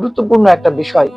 গুরুত্বপূর্ণ একটা বিষয়।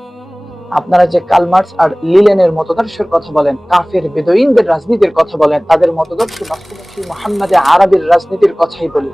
আপনারা যে কালমার্স আর লিলেনের মতদর্শের কথা বলেন, কাফের বেদইনদের রাজনীতির কথা বলেন, তাদের মতদর্শ বাস্তবে মোহাম্মদে আরবির রাজনীতির কথাই বলি।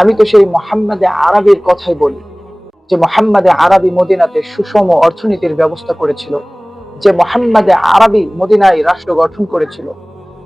আমি তো সেই মোহাম্মদে আরবির কথাই বলি। যে মোহাম্মদে আরবি মদিনাতে সুষম অর্থনীতির ব্যবস্থা করেছিল, যে মোহাম্মদে আরবি মদিনায় রাষ্ট্র গঠন করেছিল,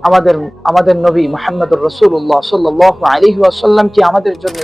আমাদের আমাদের নবী মোহাম্মদ রসুল্লাহ সাল্লাহ আলী ওয়াসাল্লাম কি আমাদের জন্য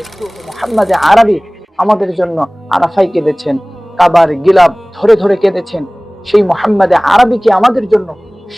মোহাম্মদে আরবি আমাদের জন্য আরাফাই কেঁদেছেন কাবার গিলাব ধরে ধরে কেঁদেছেন। সেই মোহাম্মদে আরবি কি আমাদের জন্য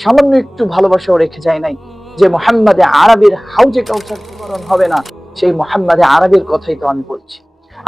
সামান্য একটু ভালোবাসাও রেখে যায় নাই? যে মোহাম্মদে আরবির হাউজে কাউসার পূরণ হবে না, সেই মোহাম্মদে আরবির কথাই তো আমি বলছি।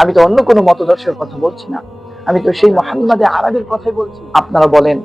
আমি তো অন্য কোনো মতদর্শের কথা বলছি না। আমি তো সেই মোহাম্মদে আরবির কথাই বলছি। আপনারা বলেন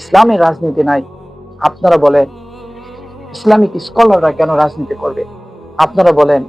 ইসলামের রাজনীতি নাই। আপনারা বলেন, ইসলামিক স্কলাররা কেন রাজনীতি করবে? আপনারা বলেন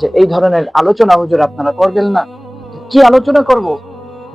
যে এই ধরনের আলোচনা হুজুর আপনারা করবেন না। কি আলোচনা করব?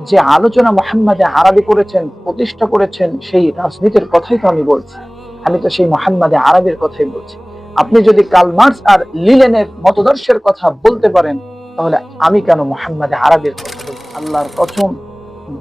যে আলোচনা মোহাম্মদে আরবি করেছেন, প্রতিষ্ঠা করেছেন, সেই রাজনীতির কথাই তো আমি বলছি। আমি তো সেই মোহাম্মদে আরবির কথাই বলছি। আপনি যদি কাল মার্কস আর লিলেনের মতদর্শের কথা বলতে পারেন, তাহলে আমি কেন মোহাম্মদে আরবির কথা বলব? আল্লাহর কসম,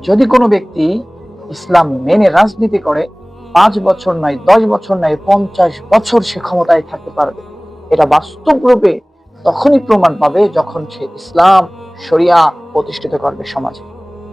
যদি কোনো ব্যক্তি ইসলাম মেনে রাজনীতি করে, পাঁচ বছর নয়, দশ বছর নয়, পঞ্চাশ বছর সে ক্ষমতায় থাকতে পারবে। এটা বাস্তব রূপে তখনই প্রমাণ পাবে যখন সে ইসলাম, শরিয়া প্রতিষ্ঠিত করবে সমাজে।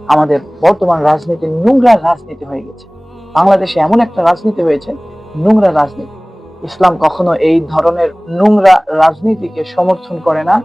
আমাদের বর্তমান রাজনীতি নোংরা রাজনীতি হয়ে গেছে। বাংলাদেশে এমন একটা রাজনীতি হয়েছে, নোংরা রাজনীতি। ইসলাম কখনো এই ধরনের নোংরা রাজনীতিকে সমর্থন করে না।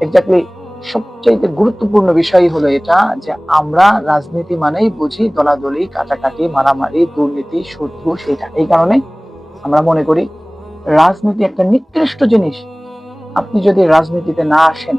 এক্স্যাক্টলি সবচাইতে গুরুত্বপূর্ণ বিষয় হলো এটা যে আমরা রাজনীতি মানেই বুঝি দলাদলি, কাটাকাটি, মারামারি, দুর্নীতি, শত্রু এটা এই কারণে আমরা মনে করি রাজনীতি একটা নিকৃষ্ট জিনিস। আপনি যদি রাজনীতিতে না আসেন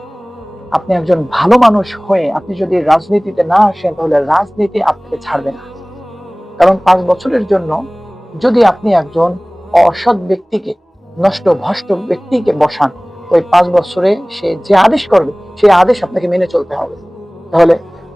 আপনি একজন ভালো মানুষ হয়ে আপনি যদি রাজনীতিতে না আসেন, তাহলে রাজনীতি আপনাকে ছাড়বে না। কারণ পাঁচ বছরের জন্য যদি আপনি একজন অসৎ ব্যক্তিকে নষ্ট ভ্রষ্ট ব্যক্তিকে বসান ওই পাঁচ বছরে সে যে আদেশ করবে, সেই আদেশ আপনাকে মেনে চলতে হবে। তাহলে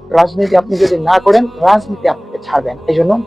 রাজনীতি আপনি যদি না করেন, রাজনীতি আপনাকে ছাড়বেন এই জন্য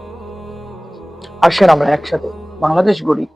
আসেন আমরা একসাথে। বাংলাদেশ গড়ি,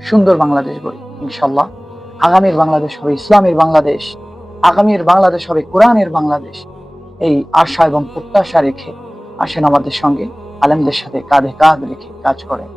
সুন্দর বাংলাদেশ গড়ি ইনশাল্লাহ আগামীর বাংলাদেশ হবে ইসলামের বাংলাদেশ। আগামীর বাংলাদেশ হবে কোরআনের বাংলাদেশ। এই আশা এবং প্রত্যাশা রেখে আসেন আমাদের সঙ্গে, আলেমদের সাথে কাঁধে কাঁধ রেখে কাজ করেন।